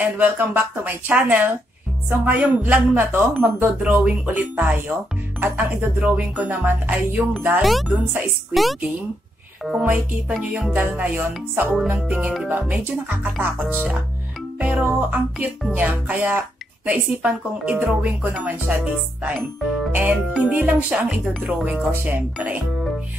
And welcome back to my channel. So ngayong vlog na to, magdo-drawing ulit tayo. At ang idodrawing ko naman ay yung dal dun sa Squid Game. Kung makikita nyo yung dal na yon sa unang tingin, di ba, medyo nakakatakot siya. Pero ang cute niya, kaya naisipan kong i-drawing ko naman siya this time. And hindi lang siya ang i-drawing ko, syempre.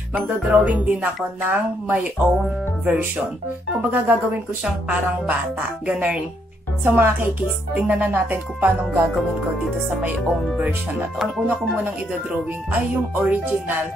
Magdo-drawing din ako ng my own version. Kung gagawin ko siyang parang bata. Ganun. So mga kikis, tingnan na natin kung paano gagawin ko dito sa my own version na to. Ang una ko munang i-drawing ay yung original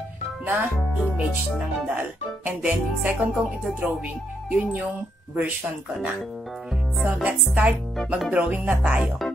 na image ng dal. And then, yung second kong ito-drawing, yun yung version ko na. So, let's start. Mag-drawing na tayo.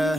Yeah,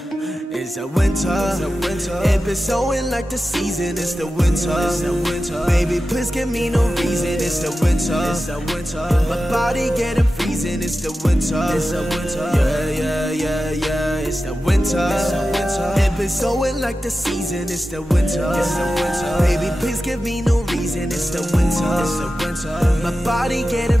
it's a winter. It's a winter. It been snowing like the season. It's the winter. It's the winter. Baby, please give me no reason. It's the winter. It's the winter. My body getting freezing. It's the winter. It's the winter. Yeah, yeah, yeah, yeah. It's the winter. It's the winter. It been snowing like the season. It's the winter. It's the winter. Baby, please give me no reason. It's the winter. It's the winter. My body getting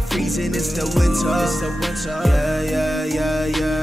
freezing. It's the winter. It's the winter. Yeah, yeah, yeah, yeah.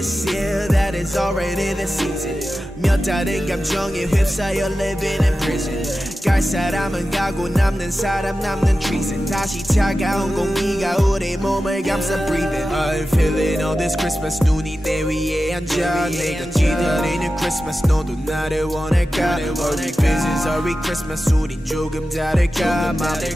This year that is already the season. 몇 다른 감정에 휩싸여 living in prison. 갈 사람은 가고 남는 사람 남는 treason. 다시 차가운 공기가 우리 몸을 감싸 breathing. I'm feeling all this Christmas 눈이 내 위에 앉아. 내가 기다리는 Christmas 너도 나를 원할까? Are we business? Are we Christmas? 우린 조금 다를까? 마음의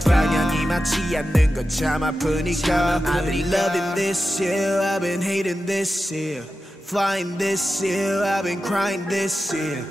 방향이 맞지 않는 건 참 아프니까. I've been loving this year. I've been hating this year. Flying this year, I've been crying this year.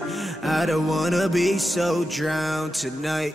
I don't wanna be so drowned tonight.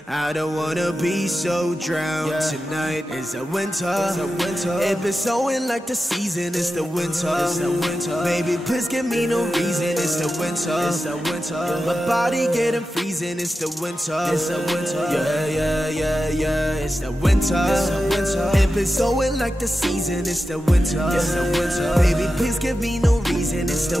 I don't wanna be so drowned tonight. It's a winter. It's a winter. It been snowing like the season. It's the winter. It's the winter. Baby, please give me no reason. It's the winter. It's the winter. My body getting freezing. It's the winter. It's the winter. Yeah, yeah, yeah, yeah. It's the winter. It's the winter. It been snowing like the season. It's the winter. It's the winter. Baby, please give me no reason. It's the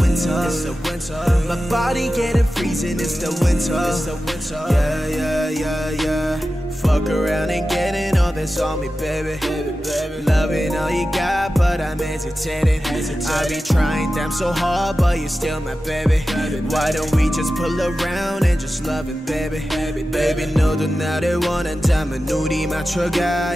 winter. It's the winter. My body getting freezing. It's the winter. It's the winter. Yeah, yeah, yeah, yeah. Fuck around and getting all this on me, baby. baby, baby. Loving all you got, but I'm hesitating. hesitating. I be trying damn so hard, but you're still my baby. baby Why don't we just pull around and just love it, baby? Baby, baby 너도 나를 원한다면 우리 맞춰가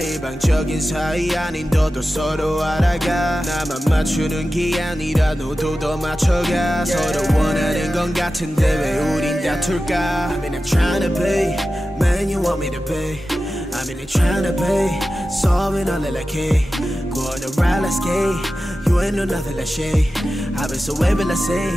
일방적인 사이 아닌 너도 서로 알아가 나만 맞추는 게 아니라 너도 더 맞춰가 서로 원하는 건 같은데 왜 우린 다툴까 I mean I'm trying to be man you want me to be I I'm trying to be solving all of like hey go on the ride let's skate you ain't know nothing like shade I've been so able to say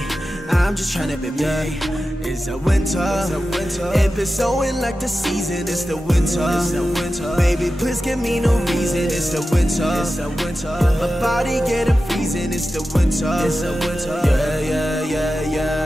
I'm just trying to be me it's a winter. It's a winter. It been snowing like the season. It's the winter. It's the winter. Baby, please give me no reason. It's the winter. It's the winter. My body getting freezing. It's the winter. It's the winter. Yeah, yeah, yeah, yeah.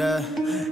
Yeah,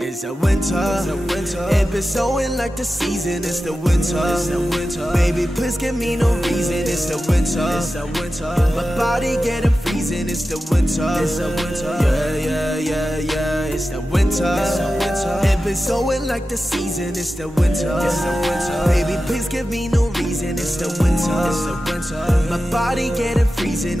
it's a winter. It's a winter. It been snowing like the season. It's the winter. It's the winter. Baby, please give me no reason. It's the winter. It's the winter. My body getting freezing. It's the winter. It's the winter. Yeah, yeah, yeah, yeah. It's the winter. It's the winter. It been snowing like the season. It's the winter. It's the winter. Baby, please give me no reason. It's the winter. It's the winter. My body getting freezing.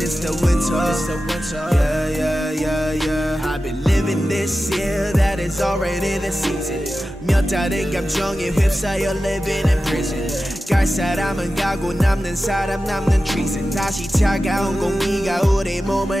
It's the winter. It's the winter. Yeah, yeah, yeah, yeah. I've been living this year that it's already the season 몇 다른 감정에 휩싸여 living in prison 갈 사람은 가고 남는 사람 남는 treason 다시 차가운 공기가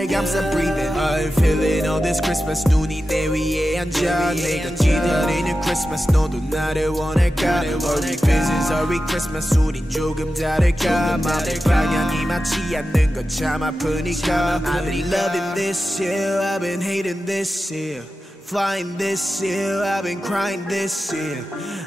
우리 몸을 감싸 breathing I'm feeling all this Christmas 눈이 내 위에 앉아 내가 기다리는 Christmas 너도 나를 원할까 Are we business, are we Christmas 우린 조금 다를까 마음의 방향이 맞지 않는 건 참 아프니까 I've been loving this year, I've been hating this year Flying this year, I've been crying this year.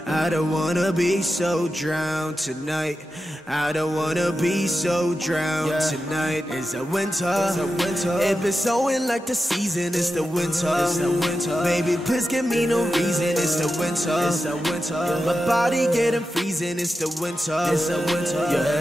I don't wanna be so drowned tonight. I don't wanna be so drowned tonight. It's a winter. If it's winter. It been snowing like the season. It's the winter. It's the winter. Baby, please give me no reason. It's the winter. It's the winter. My body getting freezing. It's the winter. It's the winter. Yeah, yeah, yeah, yeah.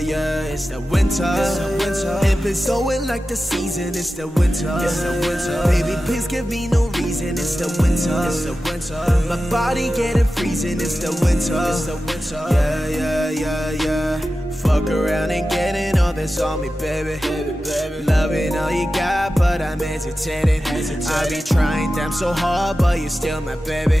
It's the winter. It's the winter. It been snowing like the season. It's the winter. It's the winter. Baby, please give me no reason. It's the winter. It's the winter. My body getting freezing. It's the winter. It's the winter. Yeah, yeah, yeah, yeah. Fuck around and get all this on me, baby. baby, baby. Loving all you got, but I'm hesitating. I be trying damn so hard, but you're still my baby.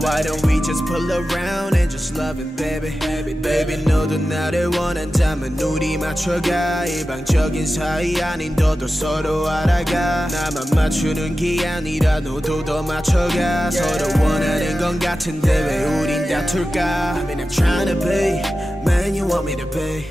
Why don't we just pull around and just love it, baby? Baby, 너도 나를 원한다면 우리 맞춰가. 일방적인 사이 아닌 너도 서로 알아가. 나만 맞추는 게 아니라 너도 더 맞춰가. 서로 원하는 건 같은데 왜 우린 다툴까? I mean I'm trying to be, man you want me to be.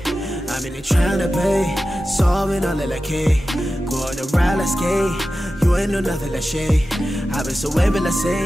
I mean, they tryna pay, solving all like hey. Go on the ride, let's skate. You ain't know nothing like shade. I've been so wavy, let's say.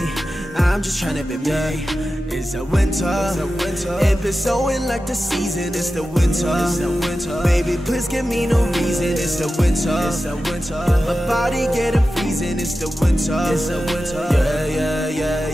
I'm just tryna be me. It's a winter. It's a winter. It been snowing like the season. It's the winter. It's the winter. Baby, please give me no reason. It's the winter. It's the winter. My body getting freezing. It's the winter. It's the winter. Yeah, yeah, yeah,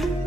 yeah.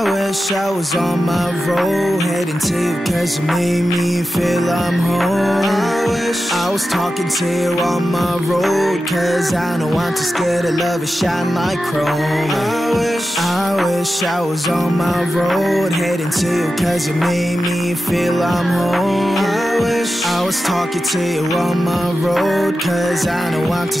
Wish I was on my road heading to you cause you made me feel I'm home. I wish I was talking to you on my road cause I know I'm too scared to love it shine like chrome. I wish I wish I was on my road heading to you cause you made me feel I'm home. I wish I was talking to you on my road cause I know I'm too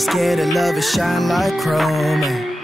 scared to love it shine like chrome.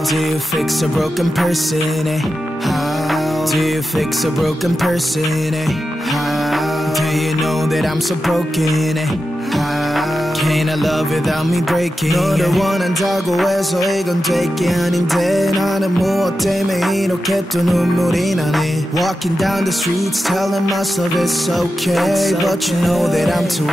How do you fix a broken person? Eh? How do you fix a broken person? Eh? How do you know that I'm so broken? Eh? How can I love without me breaking? 너를 원한다고 해서 이건 될 게 아닌데 나는 무엇 때문에 이렇게 또 눈물이 나네 Walking down the streets telling myself it's okay But you know that I'm too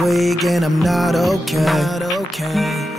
weak and I'm not okay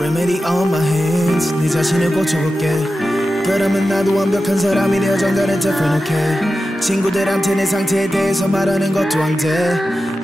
Remedy on my hands 네 자신을 고쳐볼게 그러면 나도 완벽한 사람이 되어 정갈은 different okay 친구들한테 내 상태에 대해서 말하는 것도 안돼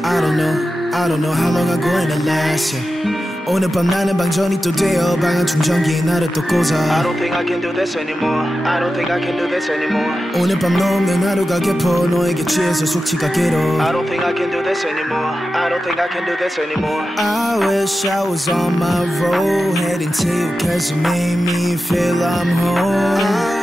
I don't know I don't know how long I'm going to last yeah. 오늘 밤 나는 방전이 또 되어 방한 충전기에 나를 또 꽂아 I don't think I can do this anymore. I don't think I can do this anymore. 오늘 밤 너 없는 하루가 깊어 너에게 취해서 숙취가 길어 I don't think I can do this anymore. I don't think I can do this anymore. I wish I was on my road heading to you cause you made me feel I'm home I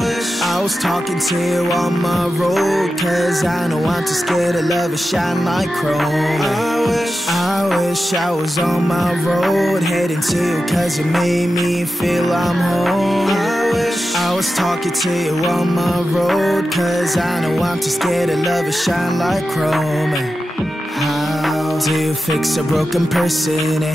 wish I was talking to you on my road cause I know I'm too scared to love it shine like chrome I wish I wish I was on my road heading to you cause you made me feel I'm home I wish I was talking to you on my road cause I know I'm too scared to love it shine like chrome How do you fix a broken person? Eh?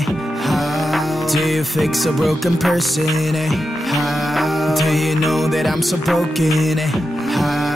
How do you fix a broken person? Eh? How do you know that I'm so broken? Eh? How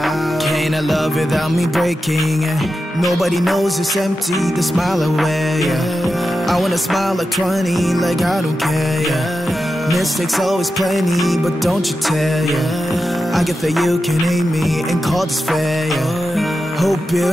can I love without me breaking? Eh? Nobody knows it's empty, the smile away. Yeah. I wanna smile like 20, like I don't care. Yeah. Mistakes always plenty, but don't you tell. Yeah. I get that you can hate me and call this fair. Yeah. Hope you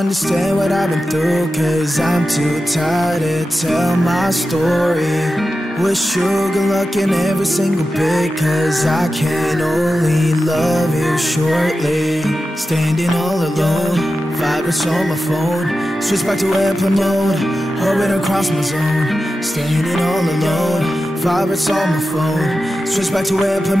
understand what I've been through Cause I'm too tired to tell my story With good luck in every single bit Cause I can only love you shortly. Standing all alone Vibrates on my phone. Switch back to airplane mode Orbit across my zone. Standing all alone Vibrates on my phone. Switch back to airplane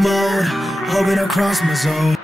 mode Orbit across my zone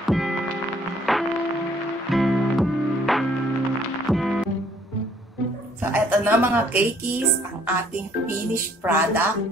Eto na mga kekies, ang ating finished product.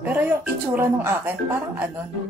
Pero yung itsura ng akin, parang ano, no?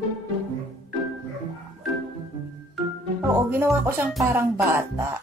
Oo, ginawa ko siyang parang bata.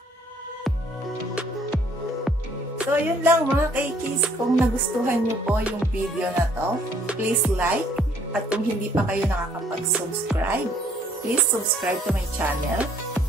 So, yun lang mga kekies. Kung nagustuhan nyo po yung video na to, please like. At kung hindi pa kayo nakakapag-subscribe, please subscribe to my channel.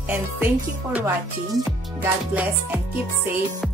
And thank you for watching. God bless and keep safe.